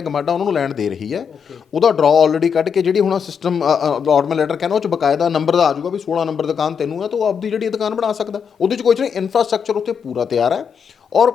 ਗਮਾਡਾ ਉਹਨਾਂ ਨੂੰ ਲੈਣ ਦੇ ਰਹੀ ਹੈ। ਉਹਦਾ ਡਰਾ ਆਲਰੇਡੀ ਕੱਢ ਕੇ ਜਿਹੜੀ ਹੁਣ ਸਿਸਟਮ ਅਲਾਟਮੈਂਟ ਲੈਟਰ ਕਹਿੰਦਾ ਉਹ ਚ ਬਕਾਇਦਾ ਨੰਬਰ ਦਾ ਆ ਜਾਊਗਾ ਵੀ 16 ਨੰਬਰ ਦੁਕਾਨ ਤੈਨੂੰ ਹੈ ਤਾਂ ਉਹ ਆਪਦੀ ਜਿਹੜੀ ਦੁਕਾਨ ਬਣਾ ਸਕਦਾ। ਉਹਦੇ ਚ ਕੁਝ ਨਹੀਂ ਇਨਫਰਾਸਟ੍ਰਕਚਰ ਉੱਥੇ ਪੂਰਾ ਤਿਆਰ ਹੈ। ਔਰ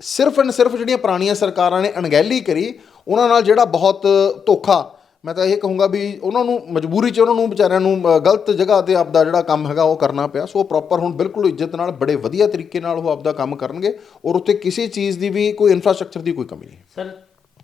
ਸਿਰਫ ਐਂਡ ਸਿਰਫ ਜਿਹੜੀਆਂ ਪੁਰਾਣੀਆਂ ਸਰਕਾਰਾਂ ਨੇ ਅਣਗਹਿਲੀ ਕਰੀ ਉਹਨਾਂ ਨਾਲ ਜਿਹੜਾ ਬਹੁਤ ਧੋਖਾ, ਮੈਂ ਤਾਂ ਇਹ ਕਹੂੰਗਾ ਵੀ ਉਹਨਾਂ ਨੂੰ ਮਜਬੂਰੀ 'ਚ ਉਹਨਾਂ ਨੂੰ ਵਿਚਾਰਿਆਂ ਨੂੰ ਗਲਤ ਜਗ੍ਹਾ ਤੇ ਆਪਦਾ ਜਿਹੜਾ ਕੰਮ ਹੈਗਾ ਉਹ ਕਰਨਾ ਪਿਆ। ਸੋ ਪ੍ਰੋਪਰ ਹੁਣ ਬਿਲਕੁਲ ਇੱਜ਼ਤ ਨਾਲ, ਬੜੇ ਵਧੀਆ ਤਰੀਕੇ ਨਾਲ ਉਹ ਆਪਦਾ ਕੰਮ ਕਰਨਗੇ ਔਰ ਉੱਥੇ ਕਿਸੇ ਚੀਜ਼ ਦੀ ਵੀ ਕੋਈ ਇਨਫਰਾਸਟ੍ਰਕਚਰ ਦੀ ਕੋਈ ਕਮੀ ਨਹੀਂ ਸਰ,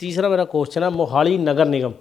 ਤੀਸਰਾ ਮੇਰਾ ਕੁਐਸਚਨ ਹੈ ਮੋਹਾਲੀ ਨਗਰ ਨਿਗਮ।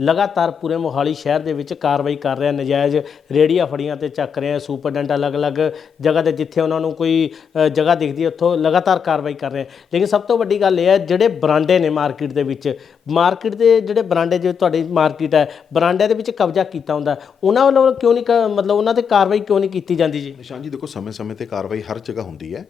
ਲਗਾਤਾਰ ਪੂਰੇ ਮੋਹਾਲੀ ਸ਼ਹਿਰ ਦੇ ਵਿੱਚ ਕਾਰਵਾਈ ਕਰ ਰਿਹਾ। ਨਜਾਇਜ਼ ਰੇੜੀਆਂ ਫੜੀਆਂ ਤੇ ਚੱਕ ਰਿਹਾ। ਸੁਪਰਡੈਂਟ ਅਲੱਗ-ਅਲੱਗ ਜਗ੍ਹਾ ਤੇ ਜਿੱਥੇ ਉਹਨਾਂ ਨੂੰ ਕੋਈ ਜਗ੍ਹਾ ਦਿਖਦੀ ਹੈ, ਉੱਥੋਂ ਲਗਾਤਾਰ ਕਾਰਵਾਈ ਕਰ ਰਹੇ। ਲੇਕਿਨ ਸਭ ਤੋਂ ਵੱਡੀ ਗੱਲ ਇਹ ਹੈ, ਜਿਹੜੇ ਬਰਾਂਡੇ ਨੇ ਮਾਰਕੀਟ ਦੇ ਵਿੱਚ, ਮਾਰਕੀਟ ਦੇ ਜਿਹੜੇ ਬਰਾਂਡੇ ਜਿਵੇਂ ਤੁਹਾਡੀ ਮਾਰਕੀਟ ਹੈ, ਬਰਾਂਡਿਆਂ ਦੇ ਵਿੱਚ ਕਬਜ਼ਾ ਕੀਤਾ ਹੁੰਦਾ ਉਹਨਾਂ ਵੱਲੋਂ ਕਿਉਂ ਨਹੀਂ ਕ- ਮਤਲਬ ਉਹਨਾਂ ਤੇ ਕਾਰਵਾਈ ਕਿਉਂ ਨਹੀਂ ਕੀਤੀ ਜਾਂਦੀ ਜੀ? ਨਿਸ਼ਾਨ ਜੀ, ਦੇਖੋ, ਸਮੇਂ-ਸਮੇਂ ਤੇ ਕਾਰਵਾਈ ਹਰ ਜਗ੍ਹਾ ਹੁੰਦੀ ਹੈ।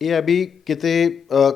ਇਹ ਹੈ ਵੀ ਕਿਤੇ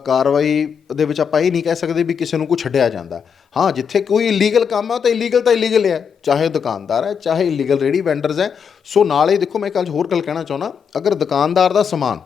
ਕਾਰਵਾਈ ਦੇ ਵਿੱਚ ਆਪਾਂ ਇਹ ਨਹੀਂ ਕਹਿ ਸਕਦੇ ਵੀ ਕਿਸੇ ਨੂੰ ਕੋਈ ਛੱਡਿਆ ਜਾਂਦਾ। ਹਾਂ, ਜਿੱਥੇ ਕੋਈ ਇਲੀਗਲ ਕੰਮ ਆ, ਤਾਂ ਇਲੀਗਲ ਤਾਂ ਇਲੀਗਲ ਹੈ ਚਾਹੇ ਦੁਕਾਨਦਾਰ ਹੈ, ਚਾਹੇ ਇਲੀਗਲ ਰੇੜੀ ਵੈਂਡਰਸ ਹੈ। ਸੋ ਨਾਲੇ ਦੇਖੋ, ਮੈਂ ਇੱਕ ਅੱਜ ਹੋਰ ਗੱਲ ਕਹਿਣਾ ਚਾਹੁੰਦਾ। ਅਗਰ ਦੁਕਾਨਦਾਰ ਦਾ ਸਮਾਨ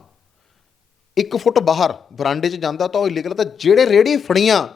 ਇੱਕ ਫੁੱਟ ਬਾਹਰ ਬਰਾਂਡੇ 'ਚ ਜਾਂਦਾ, ਤਾਂ ਉਹ ਇਲੀਗਲ ਤਾਂ ਜਿਹੜੇ ਰੇੜੀ ਫੜੀਆਂ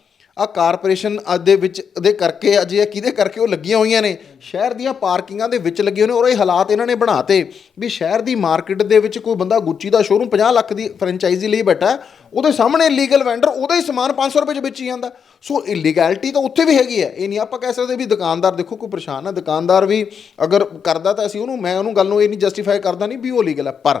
ਆ ਕਾਰਪੋਰੇਸ਼ਨ ਅੱਜ ਦੇ ਵਿੱਚ, ਦੇ ਕਰਕੇ, ਅੱਜ ਇਹ ਕਿਹਦੇ ਕਰਕੇ ਉਹ ਲੱਗੀਆਂ ਹੋਈਆਂ ਨੇ? ਸ਼ਹਿਰ ਦੀਆਂ ਪਾਰਕਿੰਗਾਂ ਦੇ ਵਿੱਚ ਲੱਗੇ ਹੋਏ ਨੇ ਔਰ ਇਹ ਹਾਲਾਤ ਇਹਨਾਂ ਨੇ ਬਣਾਤੇ ਵੀ ਸ਼ਹਿਰ ਦੀ ਮਾਰਕੀਟ ਦੇ ਵਿੱਚ ਕੋਈ ਬੰਦਾ ਗੁੱਚੀ ਦਾ ਸ਼ੋਰੂਮ 50 ਲੱਖ ਦੀ ਫਰੈਂਚਾਈਜ਼ੀ ਲਈ ਬੈਠਾ ਉਹਦੇ ਸਾਹਮਣੇ ਲੀਗਲ ਵੈਂਡਰ ਉਹਦਾ ਹੀ ਸਮਾਨ 500 ਰੁਪਏ 'ਚ ਵੇਚੀ ਜਾਂਦਾ। ਸੋ ਇਲੀਗੈਲਿਟੀ ਤਾਂ ਉੱਥੇ ਵੀ ਹੈਗੀ ਹੈ। ਇਹ ਨਹੀਂ ਆਪਾਂ ਕਹਿ ਸਕਦੇ ਵੀ ਦੁਕਾਨਦਾਰ ਦੇਖੋ, ਕੋਈ ਪਰੇਸ਼ਾਨ ਹੈ। ਦੁਕਾਨਦਾਰ ਵੀ ਅਗਰ ਕਰਦਾ ਤਾਂ ਅਸੀਂ ਉਹਨੂੰ, ਮੈਂ ਉਹਨੂੰ ਗੱਲ ਨੂੰ ਇਹ ਨਹੀਂ ਜਸਟੀਫਾਈ ਕਰਦਾ ਨਹੀਂ ਵੀ ਉਹ ਲੀਗਲ ਹੈ। ਪਰ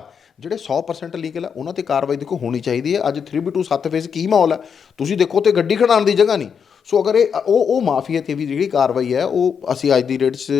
ਜਿਹੜੇ 100% ਲੀਗਲ ਆ ਉਹਨਾਂ ਤੇ ਕਾਰਵਾਈ ਦੇਖੋ ਹੋਣੀ ਚਾਹੀਦੀ ਹੈ। ਅੱਜ 3B2 7 ਫੇਜ਼ ਕੀ ਮਾਹੌਲ ਹੈ? ਤੁਸੀਂ ਦੇਖੋ ਤੇ ਗੱਡੀ ਖੜਾਉਣ ਦੀ ਜਗ੍ਹਾ ਨਹੀਂ। ਸੋ ਅਗਰ ਇਹ, ਉਹ ਉਹ ਮਾਫੀਆ ਤੇ ਵੀ ਜਿਹੜੀ ਕਾਰਵਾਈ ਹੈ, ਉਹ ਅਸੀਂ ਅੱਜ ਦੀ ਡੇਟ 'ਚ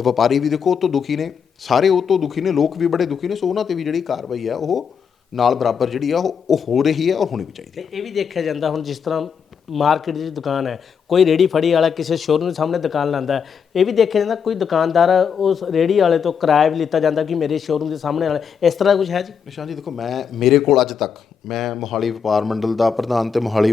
ਵਪਾਰੀ ਵੀ ਦੇਖੋ, ਉਹ ਤੋਂ ਦੁਖੀ ਨੇ। ਸਾਰੇ ਉਹ ਤੋਂ ਦੁਖੀ ਨੇ, ਲੋਕ ਵੀ ਬੜੇ ਦੁਖੀ ਨੇ। ਸੋ ਉਹਨਾਂ ਤੇ ਵੀ ਜਿਹੜੀ ਕਾਰਵਾਈ ਹੈ, ਉਹ ਨਾਲ ਬਰਾਬਰ ਜਿਹੜੀ ਆ, ਉਹ ਉਹ ਹੋ ਰਹੀ ਹੈ ਔਰ ਹੋਣੀ ਵੀ ਚਾਹੀਦੀ ਹੈ। ਇਹ ਵੀ ਦੇਖਿਆ ਜਾਂਦਾ ਹੁਣ ਜਿਸ ਤਰ੍ਹਾਂ ਮਾਰਕੀਟ ਦੀ ਦੁਕਾਨ ਹੈ। ਕੋਈ ਰੇੜੀ ਫੜੀ ਵਾਲਾ ਕਿਸੇ ਸ਼ੋਰੂਮ ਦੇ ਸਾਹਮਣੇ ਦੁਕਾਨ ਲਾਉਂਦਾ ਇਹ ਵੀ ਦੇਖਿਆ ਜਾਂਦਾ ਕੋਈ ਦੁਕਾਨਦਾਰ ਉਸ ਰੇੜੀ ਵਾਲੇ ਤੋਂ ਕਿਰਾਇਆ ਵੀ ਲਿੱਤਾ ਜਾਂਦਾ ਕਿ ਮੇਰੇ ਸ਼ੋਰੂਮ ਦੇ ਸਾਹਮਣੇ ਵਾਲੇ ਇਸ ਤਰ੍ਹਾਂ ਕੁਝ ਹੈ ਜੀ? ਨਿਸ਼ਾਨ ਜੀ, ਦੇਖੋ, ਮੈਂ, ਮੇਰੇ ਕੋਲ ਅੱਜ ਤੱਕ ਮੈਂ ਮੋਹਾਲੀ ਵਪਾਰ ਮੰਡਲ ਦਾ ਪ੍ਰਧਾਨ ਤੇ ਮੋਹਾਲੀ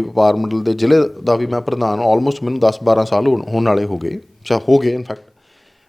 ਵਪਾਰ ਮੰਡਲ ਦੇ ਜ਼ਿਲ੍ਹੇ ਦਾ ਵੀ ਮੈਂ ਪ੍ਰਧਾਨ ਆਲਮੋਸਟ ਮੈਨੂੰ 10 12 ਸਾਲ ਹੋਣ ਹੋਣ ਵਾਲੇ ਹੋ ਗਏ ਚਾ ਹੋ ਗਏ ਇਨਫੈਕਟ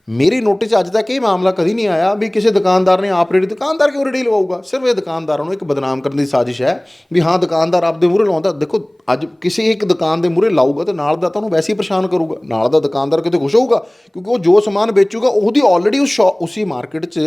ਮੇਰੀ ਨੋਟਿਸ 'ਚ ਅੱਜ ਤੱਕ ਇਹ ਮਾਮਲਾ ਕਦੀ ਨਹੀਂ ਆਇਆ ਵੀ ਕਿਸੇ ਦੁਕਾਨਦਾਰ ਨੇ ਆਪ ਰੇੜੀ ਦੁਕਾਨਦਾਰ ਕਿਉਂ ਰੇੜੀ ਲਵਾਊਗਾ? ਸਿਰਫ ਇਹ ਦੁਕਾਨਦਾਰਾਂ ਨੂੰ ਇੱਕ ਬਦਨਾਮ ਕਰਨ ਦੀ ਸਾਜ਼ਿਸ਼ ਹੈ ਵੀ ਹਾਂ, ਦੁਕਾਨਦਾਰ ਆਪਦੇ ਮੂਹਰੇ ਲਾਉਂਦਾ। ਦੇਖੋ ਅੱਜ ਕਿਸੇ ਇੱਕ ਦੁਕਾਨ ਦੇ ਮੂਹਰੇ ਲਾਊਗਾ ਤੇ ਨਾਲ ਦਾ ਤਾਂ ਉਹਨੂੰ ਵੈਸੇ ਹੀ ਪਰੇਸ਼ਾਨ ਕਰੂਗਾ, ਨਾਲ ਦਾ ਦੁਕਾਨਦਾਰ ਕਿਤੇ ਖੁਸ਼ ਹੋਊਗਾ, ਕਿਉਂਕਿ ਉਹ ਜੋ ਸਮਾਨ ਵੇਚੂਗਾ, ਉਹਦੀ ਆਲਰੇਡੀ ਉਸ ਸ਼ੌ- ਉਸੀ ਮਾਰਕੀਟ 'ਚ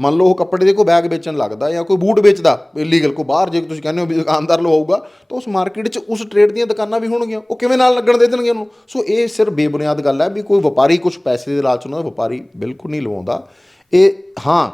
ਮੰਨ ਲਓ ਉਹ ਕੱਪੜੇ ਦੇ ਕੋਈ ਬੈਗ ਵੇਚਣ ਲੱਗਦਾ ਜਾਂ ਕੋਈ ਬੂਟ ਵੇਚਦਾ ਇਲੀਗਲ ਕੋ ਬਾਹਰ ਜੇ ਤੁਸੀਂ ਕਹਿੰਦੇ ਹੋ ਵੀ ਦੁਕਾਨਦਾਰ ਲਵਾਊਗਾ, ਤਾਂ ਉਸ ਮਾਰਕੀਟ 'ਚ ਉਸ ਟ੍ਰੇਡ ਦੀਆਂ ਦੁਕਾਨਾਂ ਵੀ ਹੋਣਗੀਆਂ, ਉਹ ਕਿਵੇਂ ਨਾਲ ਲੱਗਣ ਦੇ ਦੇਣਗੇ ਉਹਨੂੰ? ਸੋ ਇਹ ਸਿਰਫ ਬੇਬੁਨਿਆਦ ਗੱਲ ਹੈ ਵੀ ਕੋਈ ਵਪਾਰੀ ਕੁਝ ਪੈਸੇ ਦੇ ਲਾਲਚ ਨਾਲ ਵਪਾਰੀ ਬਿਲਕੁਲ ਨਹੀਂ ਲਵਾਉਂਦਾ। ਇਹ ਹਾਂ,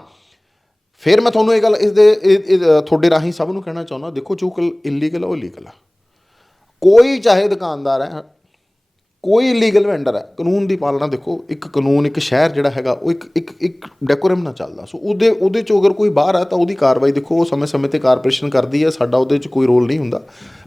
ਫਿਰ ਮੈਂ ਤੁਹਾਨੂੰ ਇਹ ਗੱਲ ਇਸ ਦੇ ਤੁਹਾਡੇ ਰਾਹੀਂ ਸਭ ਨੂੰ ਕਹਿਣਾ ਚਾਹੁੰਦਾ, ਦੇਖੋ ਜੋ ਕਲ ਇਲੀਗਲ ਉਹ ਇਲੀਗਲ ਆ। ਕੋਈ ਚਾਹੇ ਦੁਕਾਨਦਾਰ ਹੈ, ਕੋਈ ਇਲੀਗਲ ਵੈਂਡਰ ਹੈ, ਕਾਨੂੰਨ ਦੀ ਪਾਲਣਾ ਦੇਖੋ, ਇੱਕ ਕਾਨੂੰਨ, ਇੱਕ ਸ਼ਹਿਰ ਜਿਹੜਾ ਹੈਗਾ, ਉਹ ਇੱਕ ਇੱਕ ਇੱਕ ਡੈਕੋਰਮ ਨਾਲ ਚੱਲਦਾ। ਸੋ ਉਹਦੇ ਉਹਦੇ ਚੋਂ ਅਗਰ ਕੋਈ ਬਾਹਰ ਹੈ ਤਾਂ ਉਹਦੀ ਕਾਰਵਾਈ ਦੇਖੋ, ਉਹ ਸਮੇਂ-ਸਮੇਂ ਤੇ ਕਾਰਪੋਰੇਸ਼ਨ ਕਰਦੀ ਹੈ, ਸਾਡਾ ਉਹਦੇ 'ਚ ਕੋਈ ਰੋਲ ਨਹੀਂ ਹੁੰਦਾ।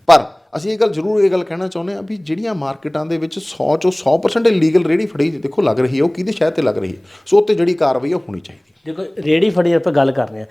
ਪਰ ਅਸੀਂ ਇਹ ਗੱਲ ਜ਼ਰੂਰ ਇਹ ਗੱਲ ਕਹਿਣਾ ਚਾਹੁੰਦੇ ਹਾਂ ਵੀ ਜਿਹੜੀਆਂ ਮਾਰਕੀਟਾਂ ਦੇ ਵਿੱਚ 100 ਚੋਂ 100% ਇਲੀਗਲ ਰੇੜੀ ਫੜੀ ਦੇਖੋ ਲੱਗ ਰਹੀ ਹੈ, ਉਹ ਕਿਹਦੇ ਸ਼ਹਿਰ ਤੇ ਲੱਗ ਰਹੀ ਹੈ? ਸੋ ਉੱਤੇ ਜਿਹੜੀ ਕਾਰਵਾਈ ਹੈ, ਉਹ ਹੋਣੀ ਚਾਹੀਦੀ ਦੇਖੋ ਰੇੜੀ ਫੜੀ ਆਪਾਂ ਗੱਲ ਕਰ ਰਹੇ ਹਾਂ।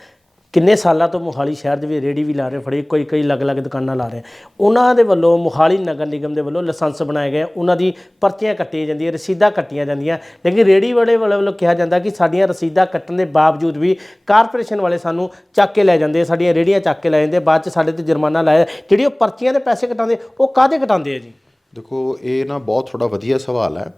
ਕਿੰਨੇ ਸਾਲਾਂ ਤੋਂ ਮੋਹਾਲੀ ਸ਼ਹਿਰ ਦੇ ਵਿੱਚ ਰੇੜੀ ਵੀ ਲਾ ਰਹੇ, ਫੜੀ, ਕੋਈ ਕਈ ਅਲੱਗ-ਅਲੱਗ ਦੁਕਾਨਾਂ ਲਾ ਰਹੇ। ਉਹਨਾਂ ਦੇ ਵੱਲੋਂ ਮੋਹਾਲੀ ਨਗਰ ਨਿਗਮ ਦੇ ਵੱਲੋਂ ਲਾਇਸੈਂਸ ਬਣਾਏ ਗਏ। ਉਹਨਾਂ ਦੀ ਪਰਚੀਆਂ ਕੱਟੀਆਂ ਜਾਂਦੀਆਂ, ਰਸੀਦਾਂ ਕੱਟੀਆਂ ਜਾਂਦੀਆਂ। ਲੇਕਿਨ ਰੇੜੀ ਵਾਲੇ ਵਾਲੇ ਵੱਲੋਂ ਕਿਹਾ ਜਾਂਦਾ ਕਿ ਸਾਡੀਆਂ ਰਸੀਦਾਂ ਕੱਟਣ ਦੇ ਬਾਵਜੂਦ ਵੀ ਕਾਰਪੋਰੇਸ਼ਨ ਵਾਲੇ ਸਾਨੂੰ ਚੱਕ ਕੇ ਲੈ ਜਾਂਦੇ, ਸਾਡੀਆਂ ਰੇੜੀਆਂ ਚੱਕ ਕੇ ਲੈ ਜਾਂਦੇ, ਬਾਅਦ ਚ ਸਾਡੇ ਤੇ ਜੁਰਮਾਨਾ ਲਾਇਆ। ਜਿਹੜੀ ਉਹ ਪਰਚੀਆਂ ਦੇ ਪੈਸੇ ਕਟਾਉਂਦੇ, ਉਹ ਕਾਹਦੇ ਕਟਾਉਂਦੇ ਆ ਜੀ? ਦੇਖੋ, ਇਹ ਨਾ ਬਹੁਤ ਥੋੜਾ ਵਧੀਆ ਸਵਾਲ ਹੈ।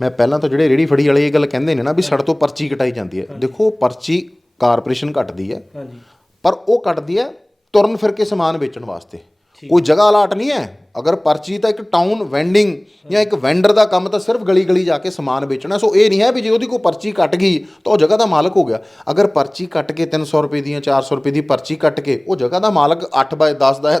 ਮੈਂ ਪਹਿਲਾਂ ਤਾਂ ਜਿਹੜੇ ਰੇੜੀ ਫੜੀ ਵਾਲੇ ਇਹ ਗੱਲ ਕਹਿੰਦੇ ਨੇ ਨਾ ਵੀ ਸਾਡੇ ਤੋਂ ਪਰਚੀ ਕਟਾਈ ਜਾਂਦੀ ਹੈ। ਦੇਖੋ, ਪਰਚੀ ਕਾਰਪੋਰੇਸ਼ਨ ਕੱਟਦੀ ਹੈ। ਹਾਂਜੀ। ਪਰ ਉਹ ਕੱਟਦੀ ਹੈ ਤੁਰਨ ਫਿਰ ਕੇ ਸਮਾਨ ਵੇਚਣ ਵਾਸਤੇ। ਕੋਈ ਜਗ੍ਹਾ ਅਲਾਟ ਨਹੀਂ ਹੈ। ਅਗਰ ਪਰਚੀ ਤਾਂ ਇੱਕ ਟਾਊਨ ਵੈਂਡਿੰਗ ਜਾਂ ਇੱਕ ਵੈਂਡਰ ਦਾ ਕੰਮ ਤਾਂ ਸਿਰਫ ਗਲੀ ਗਲੀ ਜਾ ਕੇ ਸਮਾਨ ਵੇਚਣਾ। ਸੋ ਇਹ ਨਹੀਂ ਹੈ ਵੀ ਜੇ ਉਹਦੀ ਕੋਈ ਪਰਚੀ ਕੱਟ ਗਈ ਤਾਂ ਉਹ ਜਗ੍ਹਾ ਦਾ ਮਾਲਕ ਹੋ ਗਿਆ। ਅਗਰ ਪਰਚੀ ਕੱਟ ਕੇ 300 ਰੁਪਏ ਦੀਆਂ 400 ਰੁਪਏ ਦੀ ਪਰਚੀ ਕੱਟ ਕੇ ਉਹ ਜਗ੍ਹਾ ਦਾ ਮਾਲਕ 8 ਬਾਈ 10 ਦਾ ਹੈ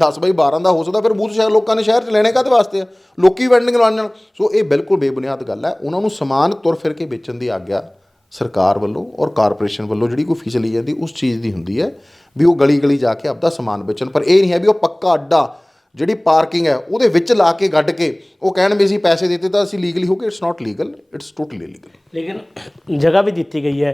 10 ਬਾਈ 12 ਦਾ ਹੋ ਸਕਦਾ ਫਿਰ ਬੂਥ ਸ਼ਹਿਰ ਲੋਕਾਂ ਨੇ ਸ਼ਹਿਰ 'ਚ ਲੈਣੇ ਕਾਹਦੇ ਵਾਸਤੇ ਆ? ਲੋਕੀ ਵੈਂਡਿੰਗ ਲਾਉਣ ਸੋ ਇਹ ਬਿਲਕੁਲ ਬੇਬੁਨਿਆਦ ਗੱਲ ਹੈ। ਉਹਨਾਂ ਨੂੰ ਸਮਾਨ ਤੁਰ ਫਿਰ ਕੇ ਵੇਚਣ ਦੀ ਆਗਿਆ ਸਰਕਾਰ ਵੱਲੋਂ ਔਰ ਕਾਰਪੋਰੇਸ਼ਨ ਵੱਲੋਂ ਜਿਹੜੀ ਕੋਈ ਫੀਸ ਲਈ ਜਾਂਦੀ ਉਸ ਚੀਜ਼ ਦੀ ਹੁੰਦੀ ਹੈ ਵੀ ਉਹ ਗਲੀ ਗਲੀ ਜਾ ਕੇ ਆਪਦਾ ਸਮਾਨ ਵੇਚਣ। ਪਰ ਇਹ ਨਹੀਂ ਹੈ ਵੀ ਉਹ ਪੱਕਾ ਅੱਡਾ ਜਿਹੜੀ ਪਾਰਕਿੰਗ ਹੈ ਉਹਦੇ ਵਿੱਚ ਲਾ ਕੇ ਗੱਡ ਕੇ ਉਹ ਕਹਿਣ ਵੀ ਅਸੀਂ ਪੈਸੇ ਦਿੱਤੇ ਤਾਂ ਅਸੀਂ ਲੀਗਲੀ ਹੋ ਗਏ it's not legal it's totally illegal ਲੇਕਿਨ ਜਗ੍ਹਾ ਵੀ ਦਿੱਤੀ ਗਈ ਹੈ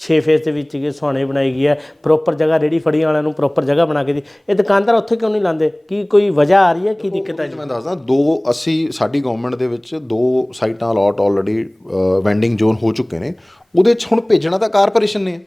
6 ਫੇਸ ਦੇ ਵਿੱਚ ਕਿ ਸੁਹਾਣੇ ਬਣਾਈ ਗਈ ਹੈ ਪ੍ਰੋਪਰ ਜਗ੍ਹਾ ਰੇੜੀ ਫੜੀ ਵਾਲਿਆਂ ਨੂੰ ਪ੍ਰੋਪਰ ਜਗ੍ਹਾ ਬਣਾ ਕੇ ਦੀ। ਇਹ ਦੁਕਾਨਦਾਰ ਉੱਥੇ ਕਿਉਂ ਨਹੀਂ ਲਾਉਂਦੇ ਕੀ ਕੋਈ ਵਜ੍ਹਾ ਆ ਰਹੀ ਹੈ ਕੀ ਦਿੱਕਤ ਹੈ? ਜੀ ਮੈਂ ਦੱਸਦਾ ਦੋ ਅਸੀਂ ਸਾਡੀ ਗਵਰਨਮੈਂਟ ਦੇ ਵਿੱਚ ਦੋ ਸਾਈਟਾਂ ਅਲਾਟ ਆਲਰੇਡੀ ਵੈਂਡਿੰਗ ਜ਼ੋਨ ਹੋ ਚੁੱਕੇ ਨੇ। ਉਹਦੇ 'ਚ ਹੁਣ ਭੇਜਣਾ ਤਾਂ ਕਾਰਪੋਰੇਸ਼ਨ ਨੇ।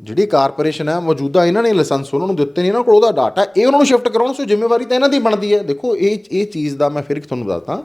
ਜਿਹੜੀ ਕਾਰਪੋਰੇਸ਼ਨ ਹੈ, ਮੌਜੂਦਾ ਇਹਨਾਂ ਨੇ ਲਾਇਸੈਂਸ ਉਹਨਾਂ ਨੂੰ ਦਿੱਤੇ ਨਹੀਂ ਇਹਨਾਂ ਕੋਲ ਉਹਦਾ ਡਾਟਾ ਇਹ ਉਹਨਾਂ ਨੂੰ ਸ਼ਿਫਟ ਕਰਾਉਣ ਸੋ ਜ਼ਿੰਮੇਵਾਰੀ ਤਾਂ ਇਹਨਾਂ ਦੀ ਬਣਦੀ ਹੈ। ਦੇਖੋ, ਇਹ ਇਹ ਚੀਜ਼ ਦਾ ਮੈਂ ਫਿਰ ਤੁਹਾਨੂੰ ਦੱਸਦਾ।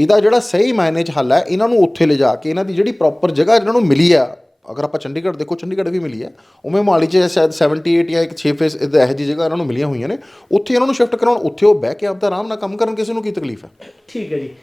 ਇਹਦਾ ਜਿਹੜਾ ਸਹੀ ਮਾਇਨੇ 'ਚ ਹੱਲ ਹੈ, ਇਹਨਾਂ ਨੂੰ ਉੱਥੇ ਲਿਜਾ ਕੇ ਇਹਨਾਂ ਦੀ ਜਿਹੜੀ ਪ੍ਰੋਪਰ ਜਗ੍ਹਾ ਇਹਨਾਂ ਨੂੰ ਮਿਲੀ ਆ ਅਗਰ ਆਪਾਂ ਚੰਡੀਗੜ੍ਹ ਦੇਖੋ, ਚੰਡੀਗੜ੍ਹ ਵੀ ਮਿਲੀ ਹੈ। ਉਵੇਂ ਮੋਹਾਲੀ 'ਚ ਸ਼ਾਇਦ 78 ਜਾਂ ਇੱਕ 6 ਫੇਸ ਇਹੋ ਜਿਹੀ ਜਗ੍ਹਾ ਇਹਨਾਂ ਨੂੰ ਮਿਲੀਆਂ ਹੋਈਆਂ ਨੇ। ਉੱਥੇ ਇਹਨਾਂ ਨੂੰ ਸ਼ਿਫਟ ਕਰਾਉਣ, ਉੱਥੇ ਉਹ ਬਹਿ ਕੇ ਆਪਦਾ ਆਰਾਮ ਨਾਲ ਕੰਮ ਕਰਨ ਕਿਸੇ ਨੂੰ ਕੀ ਤਕਲੀਫ ਹੈ? ਠੀਕ ਹੈ ਜੀ।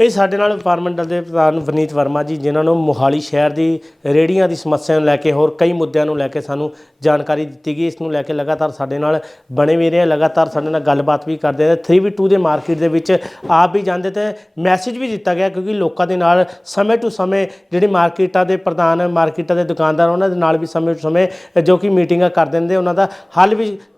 ਇਹ ਸਾਡੇ ਨਾਲ ਵਪਾਰ ਮੰਡਲ ਦੇ ਪ੍ਰਧਾਨ ਵਨੀਤ ਵਰਮਾ ਜੀ, ਜਿਨ੍ਹਾਂ ਨੂੰ ਮੋਹਾਲੀ ਸ਼ਹਿਰ ਦੀ ਰੇੜੀਆਂ ਦੀ ਸਮੱਸਿਆ ਨੂੰ ਲੈ ਕੇ ਹੋਰ ਕਈ ਮੁੱਦਿਆਂ ਨੂੰ ਲੈ ਕੇ ਸਾਨੂੰ ਜਾਣਕਾਰੀ ਦਿੱਤੀ ਗਈ। ਇਸ ਨੂੰ ਲੈ ਕੇ ਲਗਾਤਾਰ ਸਾਡੇ ਨਾਲ ਬਣੇ ਵੀ ਰਹੇ ਲਗਾਤਾਰ ਸਾਡੇ ਨਾਲ ਗੱਲਬਾਤ ਵੀ ਕਰਦੇ ਰਹੇ 3v2 ਦੇ ਮਾਰਕੀਟ ਦੇ ਵਿੱਚ ਆਪ ਵੀ ਜਾਂਦੇ ਤੇ ਮੈਸੇਜ ਵੀ ਦਿੱਤਾ ਗਿਆ ਕਿਉਂਕਿ ਲੋਕਾਂ ਦੇ ਨਾਲ ਸਮੇਂ ਟੂ ਸਮੇਂ ਜਿਹੜੇ ਮਾਰਕੀਟਾਂ ਦੇ ਪ੍ਰਧਾਨ ਮਾਰਕੀਟਾਂ ਦੇ ਦੁਕਾਨਦਾਰ, ਉਹਨਾਂ ਦੇ ਨਾਲ ਵੀ ਸਮੇਂ ਟੂ ਸਮੇਂ ਜੋ ਕਿ ਮੀਟਿੰਗਾਂ ਕਰ ਦਿੰਦੇ, ਉਹਨਾਂ ਦਾ ਹੱਲ ਵੀ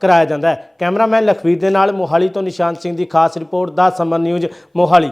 ਕਰਾਇਆ ਜਾਂਦਾ ਹੈ। ਕੈਮਰਾਮੈਨ ਲਖਵੀਰ ਦੇ ਨਾਲ ਮੋਹਾਲੀ ਤੋਂ ਨਿਸ਼ਾਨ ਸਿੰਘ ਦੀ ਖਾਸ ਰਿਪੋਰਟ ਦਾ ਸਮਰ ਨਿਊਜ਼ ਮੋਹਾਲੀ।